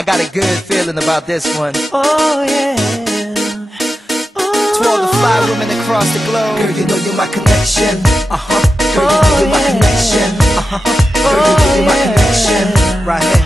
I got a good feeling about this one. Oh yeah. To all the fly women across the globe. Girl, you know you're my connection. Uh huh. Girl, you Oh, know you're my connection. Uh huh. Girl, you know you're my connection. Right here.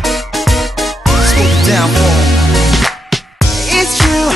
Smooth it down for 'em. It's true,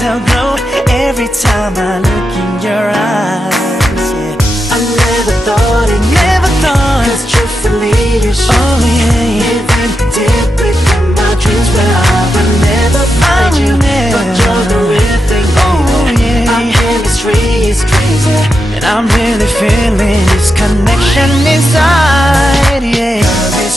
The glow every time I look in your eyes. Yeah. I never thought it Never thought, Cause truthfully you should oh yeah. Even deep within my dreams Where I will never find you never. But you're the real thing, Oh, yeah. Our chemistry is crazy And I'm really feeling this connection inside, yeah. Love is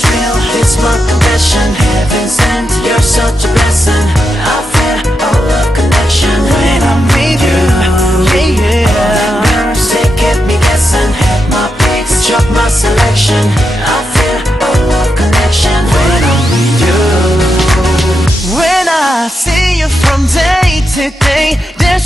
real, it's my confession Heaven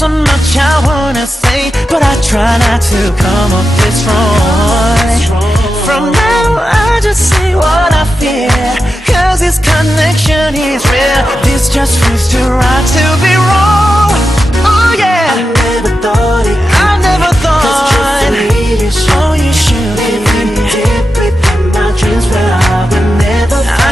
so much I wanna say, but I try not to come off this wrong. From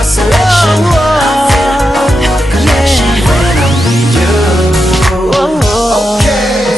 my selection Whoa, whoa. I feel a love connection Yeah. When I'm with you Whoa, whoa.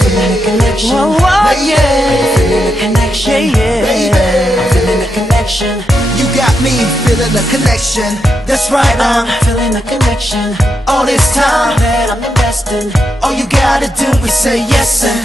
Feeling a connection Whoa, whoa, yeah. Feeling a connection Yeah, yeah. Feeling a connection You got me feeling a connection. That's right, I'm I'm feeling a connection all this time. that I'm investing. All you gotta do is say yes and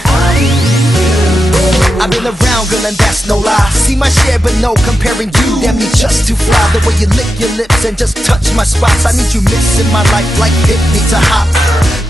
I've been around, girl, and that's no lie. See my share, but no comparing you. Damn, you just too fly. The way you lick your lips and just touch my spots. I need you mixing my life like it needs a hop.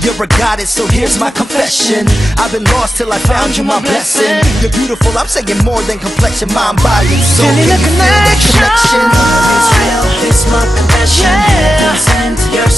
You're a goddess, so here's my confession. I've been lost till I found you, my blessing. You're beautiful, I'm saying more than complexion, mind, body, soul. Feeling Can a you feel that connection. It's real, it's my confession. Yeah. Heaven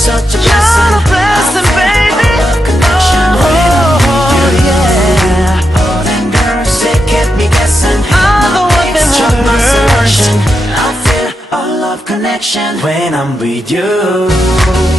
I'm with you.